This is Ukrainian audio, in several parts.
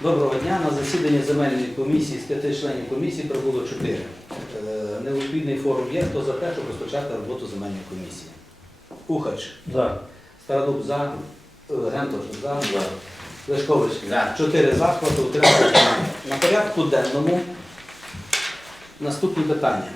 Доброго дня. На засіданні земельної комісії з п'яти членів комісії прибуло чотири. Е, Необхідний форум є. Хто за те, щоб розпочати роботу земельної комісії? Ухач, За. Стародуб за, Гентош за, Лешкович. За. Чотири за, проти утримання. На порядку денному наступні питання.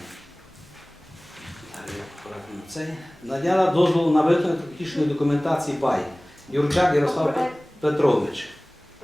Далі. Надяла дозволу на технічної документації ПАЙ. Юрчак Ярослав Петрович.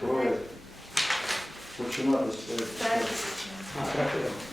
Проект. Починати з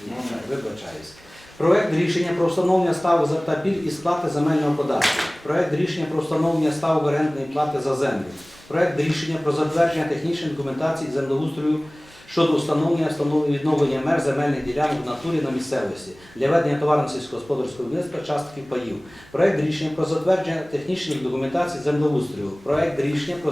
ну, не, вибачаюсь. Проект рішення про встановлення ставок за та пільг і сплати земельного податку. Проект рішення про встановлення ставок орендної плати за землю. Проект рішення про затвердження технічної документації землеустрою щодо встановлення встановлення відновлення мер земельних ділянок в натурі на місцевості для ведення товарно сільськогосподарського виробництва частки паїв. Проект рішення про затвердження технічних документацій землеустрою. Проект рішення про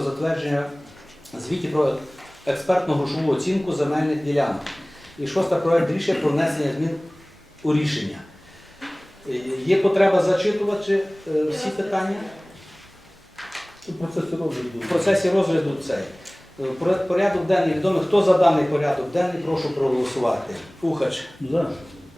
затвердження звітів про експертну грошову оцінку земельних ділянок. І шосте проект рішення про внесення змін у рішення. Е, Є потреба зачитувати е, всі питання? У процесі розгляду. В процесі розгляду цей. Е, Порядок денний відомий. Хто за даний порядок денний, прошу проголосувати. Ухач, За.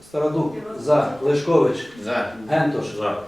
Стародуб, за, Лешкович, За. Гентош. За.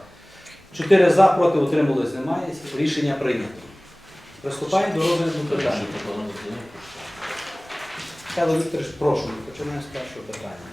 Чотири за, проти утримались немає. Рішення прийнято. Приступаємо до розгляду питання. Михайло Вікторович, прошу, починаємо з першого питання.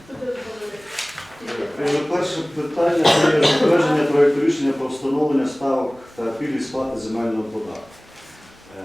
Е, Перше питання це є затвердження проєкту рішення про встановлення ставок та пільг сплати земельного податку.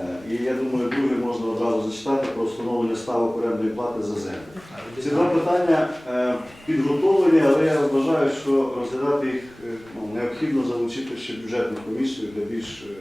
Е, І я думаю, друге можна одразу зачитати про встановлення ставок орендної плати за землю. Ці два питання е, підготовлені, але я вважаю, що розглядати їх е, ну, необхідно залучити ще бюджетну комісію для більш, е,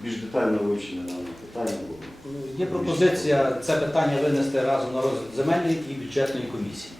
більш детального вивчення даного питання. Ну, Є пропозиція це питання винести разом на розгляд земельної і бюджетної комісії.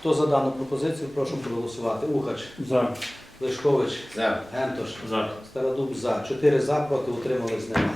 Хто за дану пропозицію, прошу проголосувати. Ухач, За. Лешкович, За. Гентош, За. Стародуб за. Чотири за, проти утримались немає.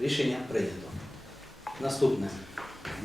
Рішення прийнято. Наступне.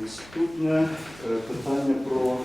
Наступне е, питання про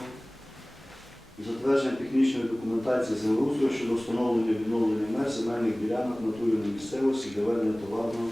затвердження технічної документації землеустрою щодо встановлення відновлення мер земельних ділянок натурної місцевості для ведення товарного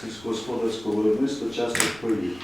сільськогосподарського виробництва частних полів.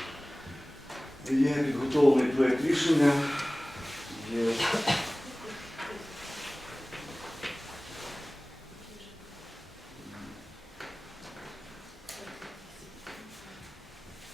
Є підготовлений проєкт рішення.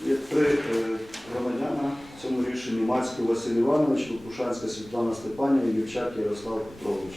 Є три е, громадяна в цьому рішенні Мацький Василь Іванович, Лопушанська Світлана Степанівна і Юрчак Ярослав Петрович.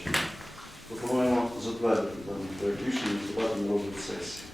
Пропонуємо затвердити даний проєкт рішення і подати на розгляд сесії.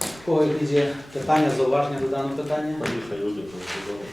У Кого якісь є питання, зауваження до даного питання? Поїхали люди проголосували.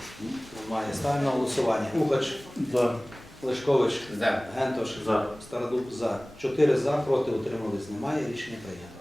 Немає. Ставимо на голосування. Ухач, За. Лешкович, За. Гентош, За. Стародуб за. Чотири за, проти утримались немає. Рішення прийнято.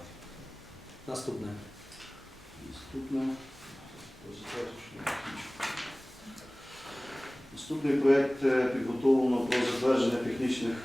Наступне. Наступне. Наступний проєкт е, підготовлено про затвердження технічних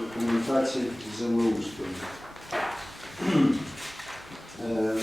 документацій землеустрою. Е,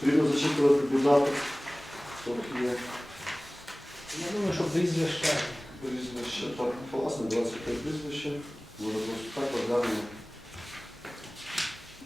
Потрібно зачитувати додаток, є Я думаю, що прізвище. прізвище, так, власне, 25 прізвище. Може просто так розглянемо.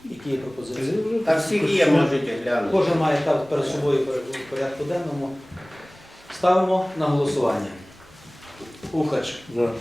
Які є пропозиції? Та всі є, можете глянути. Кожен має так перед собою в порядку денному. Ставимо на голосування. Ухач, За.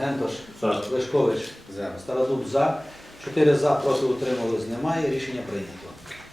Гентош, За. Лешкович, За. Стародуб за. Чотири за, проти утримались немає. Рішення прийнято.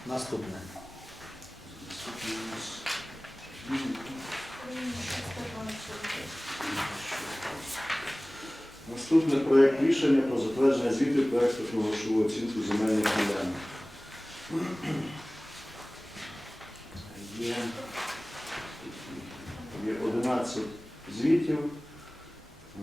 Наступне. Наступний проєкт рішення про затвердження звіту про експертну грошову оцінку земельних ділянок. Є, є 11 звітів. Е,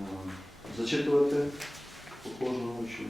Зачитувати по кожному чи.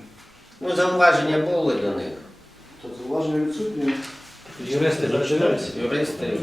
Ну, зауваження були до них. Та зауваження відсутні. Юристи передивилися. Юристи.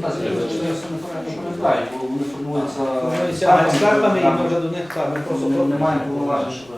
бо вони формуються Формуються експертами, і ми вже до них так, ми просто Просто немає повноважень, щоб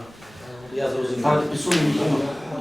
Я зрозумів. ставити під сумнів.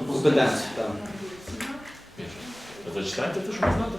Компетенції. Зачитайте те, що ви знаєте.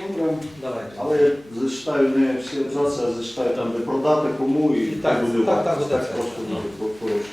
Добре. Давайте. Але я зачитаю не всі абзаци, а зачитаю там, де продати кому і Так, буде так, так, це. просто буде по- коротше.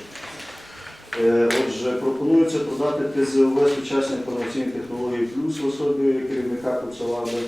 Е, Отже, пропонується продати ТЗОВ сучасні інформаційні технології плюс в особі керівника Куцелади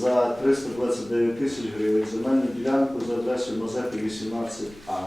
за 329 тисяч гривень земельну ділянку за адресою Мазепи 18А.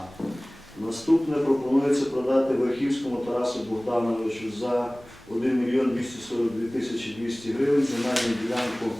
Наступне пропонується продати Верхівському Тарасу Богдановичу за 1 мільйон 242 тисячі 200 гривень земельну ділянку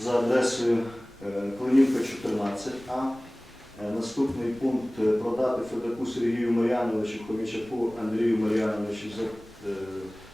за адресою е, Клинівка 14А. Е, Наступний пункт е, продати Федаку Сергію Мар'яновичу, Хомічаку Андрію Мар'яновичу за е,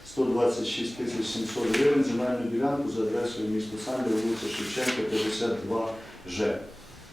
126 тисяч 700 гривень земельну ділянку за адресою місто Самбір, вулиця Шевченка, 52 Ж.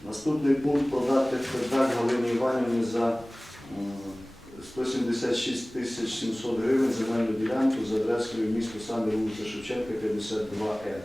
Наступний пункт продати Федак Галині Іванівні за 176 тисяч 700 гривень земельну ділянку за адресою місто Самбір, вулиця Шевченка, 52 Е.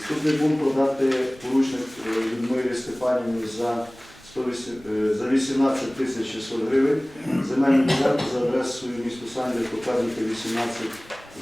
Наступний пункт продати поручник е, Людмилі Степанівні за 108 е, 18 тисяч 600 гривень земельну ділянку за адресою місто Самбір, Коперника, 18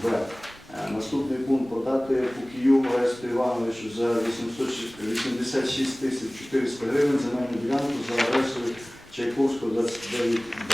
В. Е, Наступний пункт продати Пукію Оресту Івановичу за 800 86 тисяч 400 гривень земельну ділянку за адресою Чайковського 29 Б.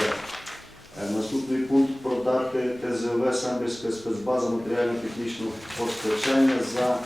Е, Наступний пункт продати ТЗВ Самбірська спецбаза матеріально-технічного постачання за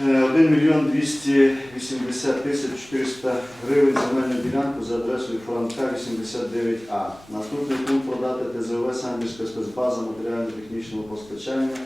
1 мільйон 280 тисяч 400 гривень земельну ділянку за адресою Франка 89А. Наступний пункт продати ТЗВ Самбірська спецбаза матеріально-технічного постачання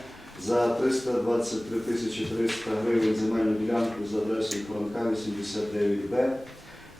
за 323 тисячі 300 гривень земельну ділянку за адресою Франка 89Б.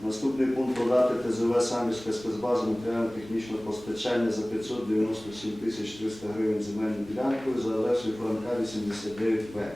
Наступний пункт продати ТЗВ Самбірська спецбаза матеріально-технічного постачання за 597 тисяч 300 гривень земельну ділянку за адресою Франка 89Б.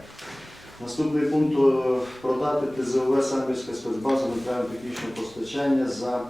Наступний пункт е, продати ТЗВ Самбірська спецбаза матеріально-технічного постачання за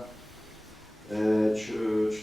е,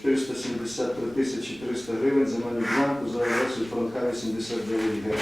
473 тисячі 300 гривень земельну ділянку за адресою Франка 89Г.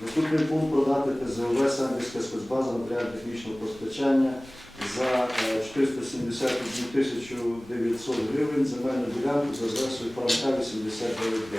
Наступний пункт продати ТЗВ Самбірська спецбаза матеріально-технічного постачання за е, 471 тисячу 900 гривень земельну ділянку за адресою Франка 89Г.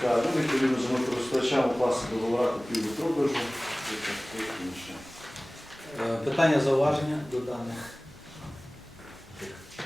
Так, ну, відповідно, за користувачам укласти договора купівлі-продажу. Е, Питання зауваження до даних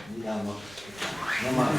ділянок? Немає.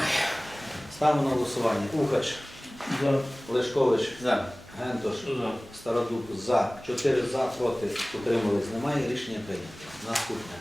Ставимо на голосування. Ухач, За. Лешкович, За. Гентош, За. Стародуб за. Чотири за, проти, утримались. Немає. Рішення прийнято. Наступне.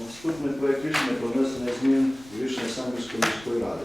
Наступний проект рішення про внесення змін в рішення Самбірської міської ради.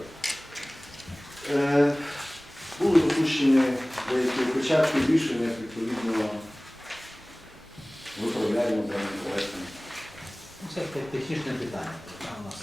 Е, були допущені деякі початки рішення, як відповідно виправляємо даним проектом. Ну, Це технічне питання. У нас.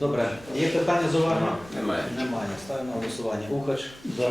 Добре. Є питання зауваження? Немає. Немає. Ставимо на голосування. Ухач, За.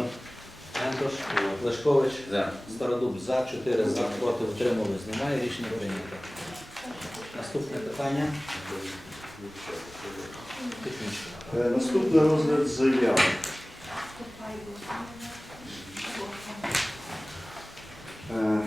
Гентош, Лешкович, За. Стародуб за, 4 за, проти, утримались. Немає. Рішення прийнято. Наступне питання. Е, Наступний розгляд заяв. Е,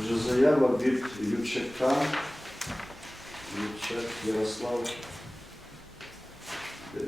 Вже заява від Ючака. Ючак Ярослав. Де?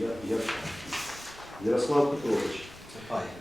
Я- Я- Ярослав Петрович.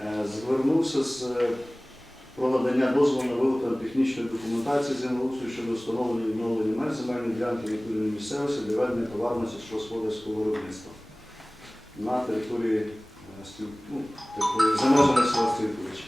Е, Звернувся з е, про надання дозволу на виготовлення технічної документації землеустрою щодо встановлення відновлення меж земельної ділянки відповідної місцевості для ведення товарного сільськогосподарського виробництва на території е, ну, села Стрілковича.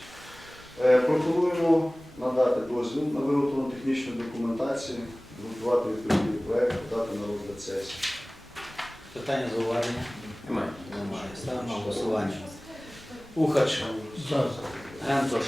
Е, Пропонуємо надати дозвіл на виготовлення технічної документації, готувати відповідний проект, подати на розгляд сесії. Питання зауваження? Немає. Немає. Ставимо голосування. Ухач, Гентош,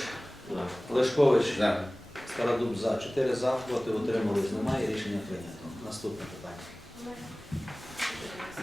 Лешкович, За. Стародуб за. 4 за, проти, утримались. Немає. Рішення прийнято. Наступне питання.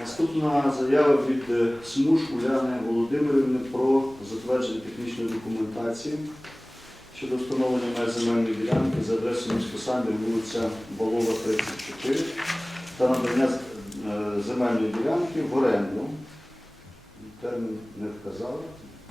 Наступна заява від е, СМУШ Уляни Володимирівни про затвердження технічної документації щодо встановлення меж земельної ділянки за адресою місько вулиця Балова, 34 та надання е, земельної ділянки в оренду. Термін не вказали,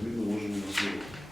відповідно можемо назвати.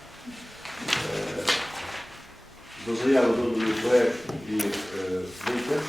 До заяви доданий проект і е, витяг.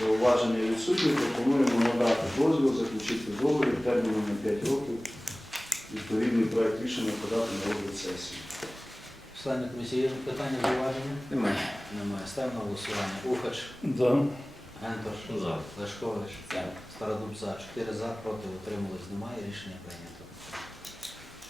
Зауваження відсутні, пропонуємо надати дозвіл, заключити договір терміном на 5 років. Відповідний проект рішення подати на розгляд сесії. Члени комісії є питання зауваження? Немає. Немає. Ставимо на голосування. Ухач, За. Ентош. За. Лешкович. За. Стародуб за. 4 за, проти утримались немає. Рішення прийнято.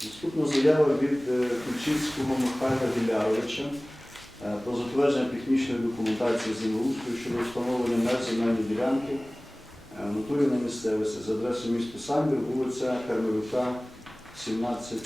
Наступна заява від е, Ключицького Михайла Віляровича е, про затвердження технічної документації землеустрою щодо встановлення земельної ділянки е, натурі на місцевості з адресою місто Самбір, вулиця Кармелюка, 17.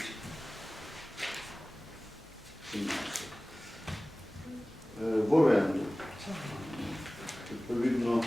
17. Е, В оренду. Відповідно,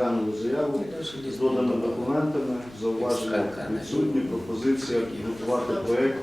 розглянули заяву з доданими документами, зауваження відсутні, пропозиція підготувати проєкт,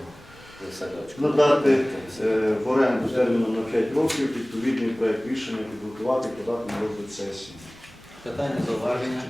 надати е, в оренду терміном на 5 років, відповідний проєкт рішення підготувати, подати на розгляд сесії. Питання, зауваження.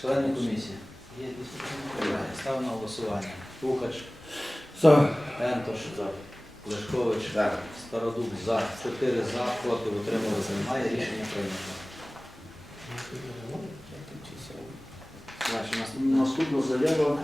Члени комісії. Є якісь на голосування. Тухач. За. Ентош. Лешкович. За. Стародуб за. 4 за, проти утримались немає. Рішення прийнято. Наступна заява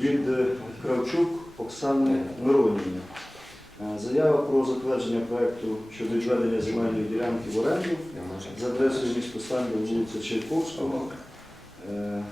від е, Кравчук Оксани Миронівни. Е, Заява про затвердження проєкту щодо відведення земельної ділянки в оренду Не може. з адресою місто Самбір, вулиця Чайковського, е,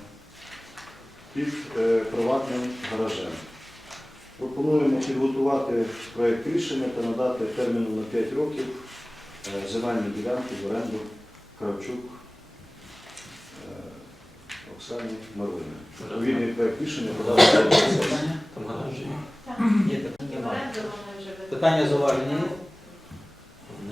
під приватним гаражем. Пропонуємо підготувати проєкт рішення та надати терміном на 5 років земельні ділянки в оренду Кравчук Оксані Маруні. Відповідний проєкт рішення на розгляд. Питання? Там гаражі. Є питання? Немає. Питання зауваження є?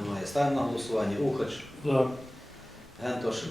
Немає. Ставимо на голосування. Ухач. За. Ентош.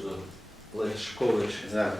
Лешкович. За.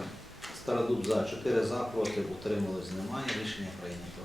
Стародуб за. 4 за, проти утримались немає. Рішення прийнято.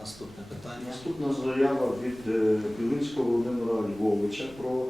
Наступне питання. Наступна заява від е, Білинського Володимира Львовича про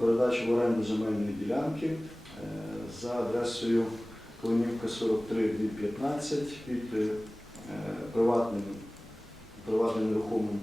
передачу в оренду земельної ділянки е, за адресою Клинівка 43 15 під е, приватним, приватним нерухомим,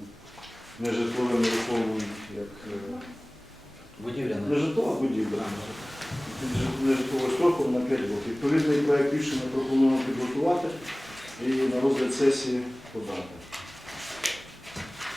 нежитловим нерухомим, як е, Будівля не нежитлова будівля, під жит- на 5 років. Відповідний проєкт рішення пропонуємо підготувати і на розгляд сесії подати.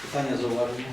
Питання зауваження?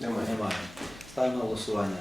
Немає. Немає. Ставимо на голосування.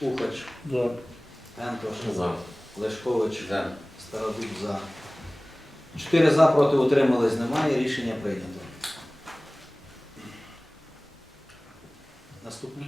Ухач. За. Ентош. За. Лешкович. За. Стародуб за. Чотири за, проти утримались немає. Рішення прийнято. Наступне.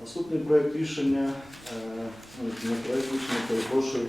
Наступний проєкт рішення, е, ну, не проєкт рішення, перепрошую,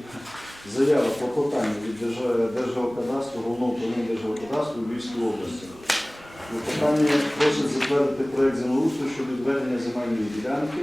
заява про клопотання від Держгеокадастру, головного управління Держгеокадастру Львівської області. Клопотання просить затвердити проєкт землеустрою щодо відведення земельної ділянки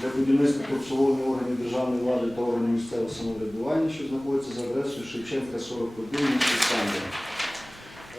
для будівництва обслуговування органів державної влади та органів місцевого самоврядування, що знаходиться за адресою Шевченка 41, місто Самбір.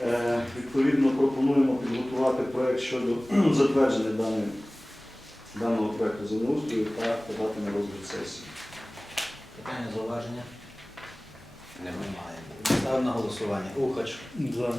Е, Відповідно, пропонуємо підготувати проєкт щодо затвердження даної даного проекту землеустрою та подати на розгляд сесії. Питання зауваження? Немає. Немає. Ставимо на голосування. Ухач. За.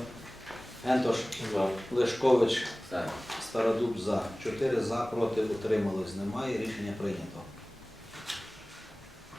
Ентош. За. Лешкович. За. Стародуб за. Чотири за, проти утримались немає. Рішення прийнято.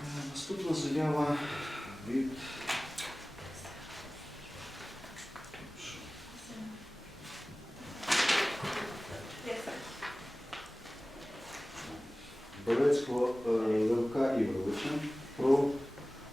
Е, Наступна заява від Борецького е, Левка Ігоровича про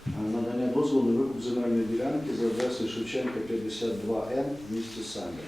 е, надання дозволу на викуп земельної ділянки за адресою Шевченка 52М в місті Самбір.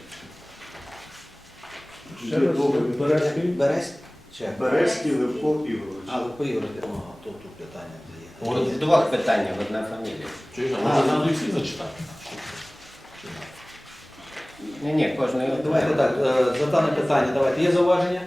Березький. Березький Левко Ігорович. А, ви поіграти. Ага, тут, тут питання є. Тут в двох питаннях одна фамілія. Чуєш, а може всі зачитати? Ні, ні, кожної Давайте так, е, за дане питання давайте. Є зауваження?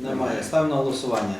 Немає. Ставимо на голосування.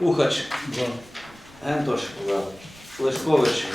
Ухач. Ентош. Лешкович.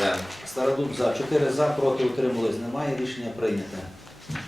Стародуб за. Чотири за, проти утримались немає. Рішення прийняте.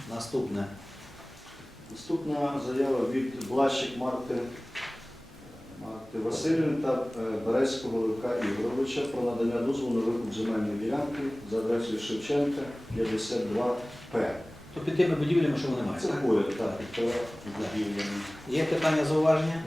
Наступне. Наступна заява від Блащик Марти, Марти Васильівни та е, Березького Левка Ігоровича про надання дозволу на викуп земельної ділянки за адресою Шевченка 52П. То під тими будівлями, що вони мають. Це так? поряд, так, під будівлями. Є питання зауваження?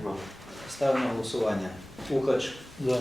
Ставимо на голосування. Ухач, За.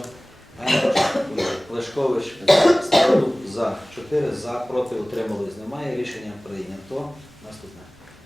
Лешкович, Стародуб за. Чотири за, проти утримались немає. Рішення прийнято. Наступне.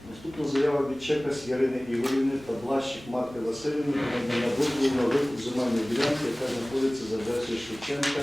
Наступна заява від Чекас Ярини Ігорівни та Блащик Марти Васильівни про надання дозволу на викуп земельної ділянки, яка знаходиться за адресою Шевченка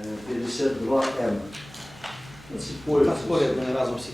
е, 52М. Ну, Це поряд. Вони разом всі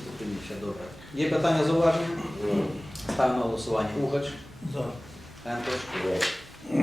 все добре. Є питання зауваження? Ставимо на голосування. Угач, За. Ентош,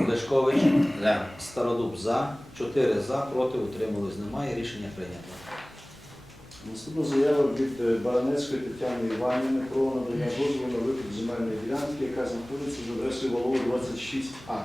Лешкович, За. Стародуб за. Чотири за, проти, утримались немає. Рішення прийнято. Наступна заява від е, Баранецької Тетяни Іванівни про надання дозволу на викуп земельної ділянки, яка знаходиться за адресою Валова 26А.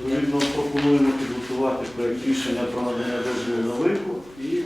Відповідно, пропонуємо підготувати проєкт рішення про надання дозволу на викуп і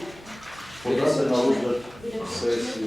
подати на розгляд сесії.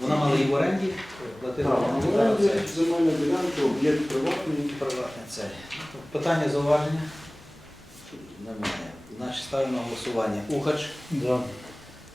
Вона мала і в оренді, платила Так, в оренді земельна ділянка, об'єкт приватний. приватне це. Питання зауваження? Немає. Значить, ставимо на голосування. Ухач, За.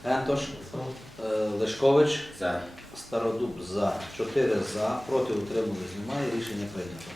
Ентош, е, Лешкович, За. Стародуб за. Чотири за, проти, утримались немає. Рішення прийнято.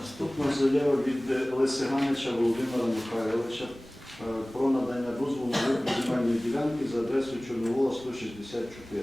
Наступна заява від е, Олеся Ганича Володимира Михайловича про надання дозволу на земельної ділянки за адресою Чорновола 164.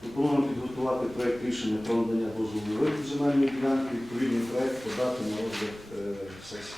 Пропонуємо підготувати проєкт рішення про надання дозволу на викуп земельної ділянки, відповідний проєкт подати на розгляд е, сесії.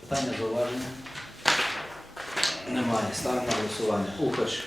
Питання зауваження? Немає. Ставимо на голосування. Ухач,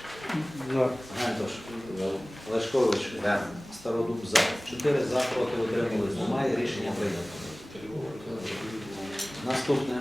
За. Гентош, Лешкович, За. Стародуб за. Чотири за, проти, утримались немає. Рішення прийнято. Наступне.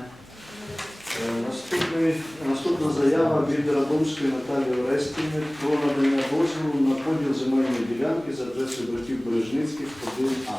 Е, Наступний, наступна заява від Радомської Наталії Орестівни про надання дозволу на поділ земельної ділянки за адресою братів Бережницьких 1А.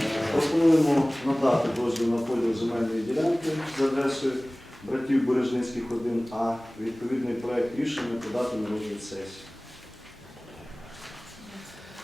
Е, Пропонуємо надати дозвіл на поділ земельної ділянки за адресою братів Бережницьких 1А. Відповідний проект рішення подати на розгляд сесії.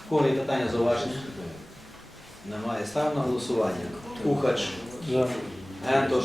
Коли питання зауваження? Немає. Ставимо на голосування. Ухач, За. Гентош,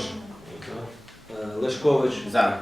Лешкович, За.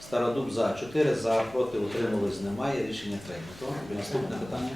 Стародуб за. Чотири за, проти, утримались немає. Рішення прийнято. Наступне питання.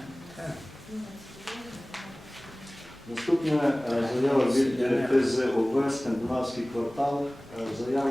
Наступна е, заява від ТЗОВ Скандинавський квартал. Е, Заява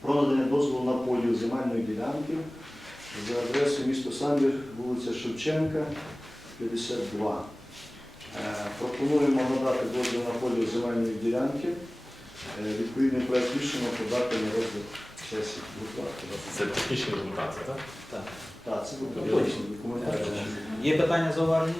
про, надання дозволу на поділ земельної ділянки за адресою місто Самбір, вулиця Шевченка, 52. Е, Пропонуємо надати дозвіл на поділ земельної ділянки. Е, Відповідний проект рішення подати на розгляд сесії. Це технічна документація, так? Так. Так, це точно. документація. Є питання зауваження?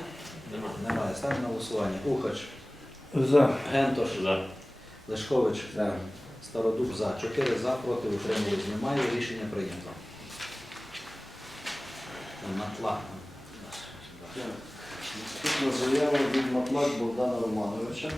Немає. Немає. Ставимо на голосування. Ухач, За. Гентош, За. Лешкович, За. Стародуб за. Чотири за, проти, утримались немає. Рішення прийнято. Натла. Наступна заява від Матлак Богдана Романовича е,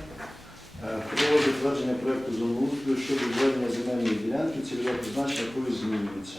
про затвердження проєкту землеустрою щодо введення земельної ділянки, цільове призначення якої змінюється.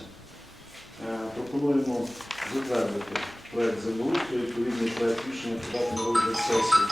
Е, Пропонуємо затвердити проєкт землеустрою, відповідний проєкт рішення подати на розгляд сесії.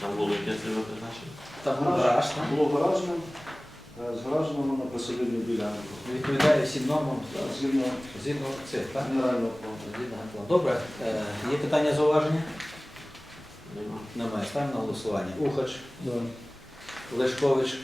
Там було яке цільове призначення? Там гараж. Було гаражним, е, з гаражного на присадибну ділянку. Відповідає всім нормам Згідно згідно цих, так? генерального плану. Добре. Е, Є питання зауваження? Нема. Немає. Ставимо на голосування. Ухач. Лешкович.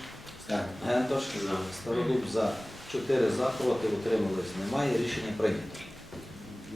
Гентош, За. Стародуб за. Чотири за, проти, утримались немає. Рішення прийнято.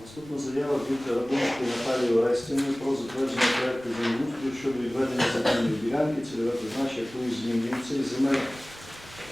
Наступна заява від Радомської Наталії Орестіної про затвердження проекту землеустрою щодо відведення земельної ділянки, цільове призначення якої змінюється із земель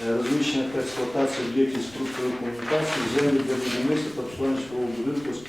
е, розміщення та експлуатації об'єктів структури комунікації, землі для будівництва та обслуговування житлового будинку з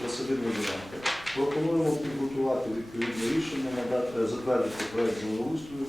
присадибної ділянки. Пропонуємо підготувати відповідне рішення, надати, е, затвердити проект землеустрою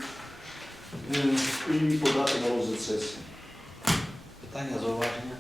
е, і подати на розгляд сесії. Питання зауваження?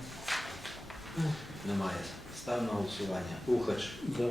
Немає. Ставимо на голосування. Ухач, За.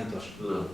Ентош, За.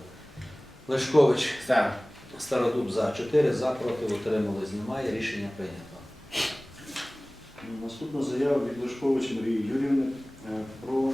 Лешкович, За. Стародуб за. Чотири за, проти, утримались немає. Рішення прийнято. Наступна заява від Лешкович Марії Юрівни е, про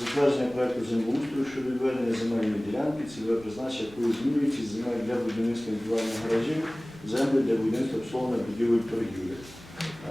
затвердження проекту землеустрою щодо відведення земельної ділянки, цільове призначення якої змінюється земель для будівництва індивідуальних гаражів, землі для будівництва обслуговування будівель торгівлі.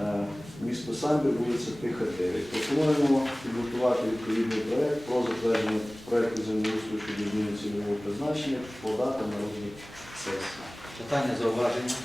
Е, Місто Самбір, вулиця Тиха 9. Пропонуємо підготувати відповідний проект про затвердження проекту землеустрою щодо зміни цільового призначення, подати на розгляд сесії. Питання зауваження?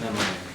Немає.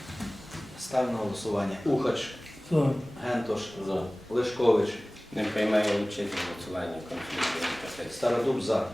Ставимо на голосування. Ухач, За. Гентош, За. Лешкович, Не приймає участь в голосуванні конфлікту інтересів. Стародуб за.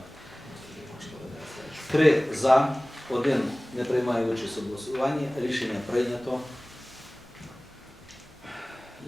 Три за, один не приймає участь у голосуванні. Рішення прийнято.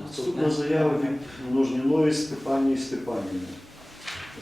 Наступна заява від Ножніної Степанії Степанівни.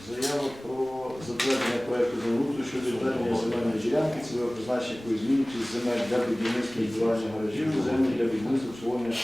Заява затвердження проекту землеустрою щодо відведення земельної ділянки, цільове призначення якої змінюється з земель для будівництва і будування гаражів, землі для будівництва обслуговування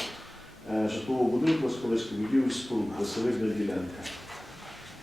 е, житлового будинку, сколицької будівлі споруд, веселивна ділянка.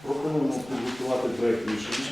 Пропонуємо підготувати проект рішення.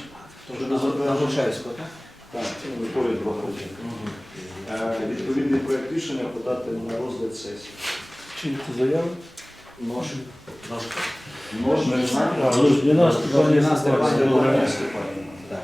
Тож на на Грушевського, так? Так, поряд два. Е, Відповідний проект рішення подати на розгляд сесії. Чим це заява? Нож. Степанівна Степанівна. Степанівна. Так.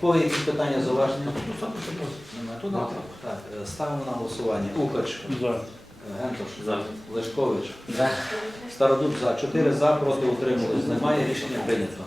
По якісь питання зауваження? Е, ставимо на голосування. Ухач, За. Гентош, За. Лешкович, За. Стародуб за. Чотири за, проти утримались. Немає. Рішення прийнято.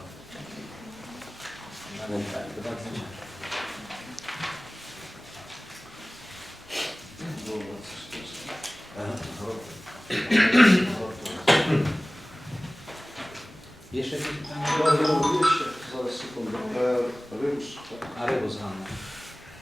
Є ще якісь питання? Зараз секунду. Е, Рибус. так. А Рибус Ганна.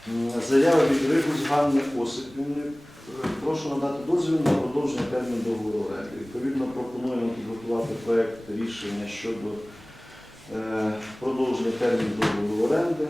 М, Заява від Рибус Ганни Осипівни. Е, Прошу надати дозвіл на продовження терміну договору оренди. Відповідно, пропонуємо підготувати проект рішення щодо е, продовження терміну договору оренди.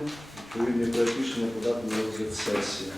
Відповідний проект рішення подати на розгляд сесії.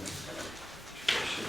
Ще.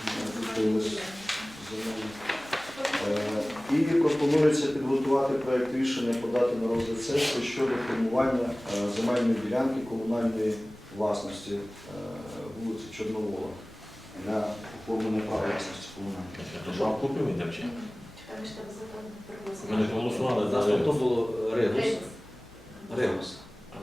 Е, І пропонується підготувати проект рішення подати на розгляд сесії щодо формування е, земельної ділянки комунальної власності е, вулиці Чорновола для оформлення права власності комунальної. То йдемо чи? Закон Ми не голосували за Наступно було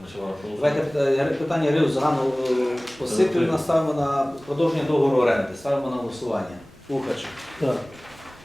ще вона Давайте питання- питання Рибус Ганну Осипівна ставимо на продовження договору оренди. Ставимо на голосування. Ухач, Так.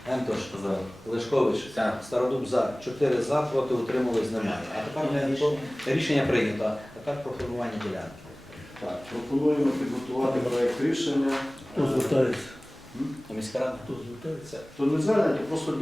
Гентош, За. Лешкович, За. Стародуб за. Чотири за, проти утримались немає. А тепер ми рішення прийнято. А тепер про формування ділянки. Так, пропонуємо підготувати проект рішення. Хто звертається? А Міська рада? Хто звертається? То не звернення, просто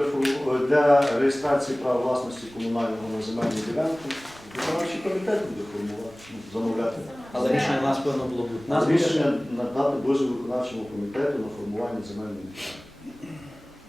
для, реєстрації права власності комунального на земельну ділянку. Виконавчий комітет буде формувати, ну, замовляти. Але рішення у нас повинно було бути. Нас Нас буде рішення надати дозвіл виконавчому комітету на формування земельної ділянки.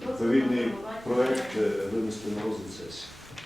Відповідний проект е, винести на розгляд сесії.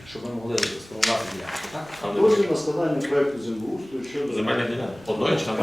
щоб ми могли сформувати ділянку. Так? А де Дозвіл на складання проекту землеустрою щодо земельна ділянка? Одної чи там?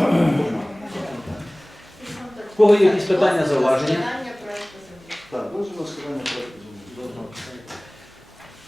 В кого є якісь питання, зауваження? Так, дозвіл на складання проекту землеустрою.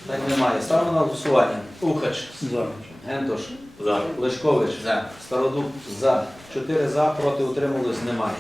Так немає. Ставимо на голосування. Ухач, За. Гентош, За. Лешкович, За. Стародуб за. Чотири за, проти утримались немає.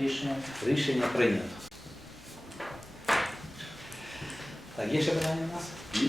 Рішення. Рішення прийнято. Так, є ще питання у нас? І.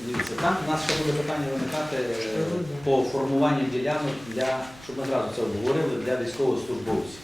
Дивіться, там у нас ще буде питання виникати е, по формуванню ділянок для, щоб ми зразу це обговорили, для військовослужбовців.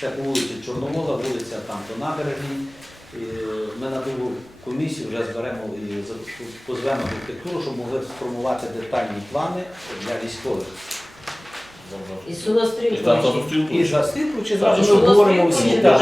Це по вулиці Чорновола, вулиця там по набережній. І Ми на другу комісію вже зберемо і за- позвемо архітектуру, щоб могли сформувати детальні плани для військових. І І судострілку. там зустрілку. І за стилку чи Так, зразу ми обговоримо судострілку, всі. чи так.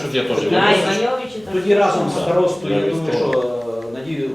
Щось є теж. Да, там. Тоді разом з старостою, я Я думаю, що е, Надію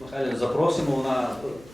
Михайлівну запросимо, вона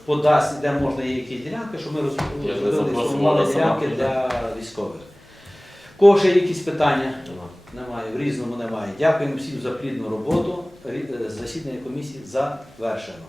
подасть, де можна є якісь ділянки, щоб ми Я розробили запросимо, сформували вона сама ділянки прийде. для військових. Кого ще є якісь питання? Немає, в різному немає. Дякуємо всім за плідну роботу. Рі- е, Засідання комісії завершено.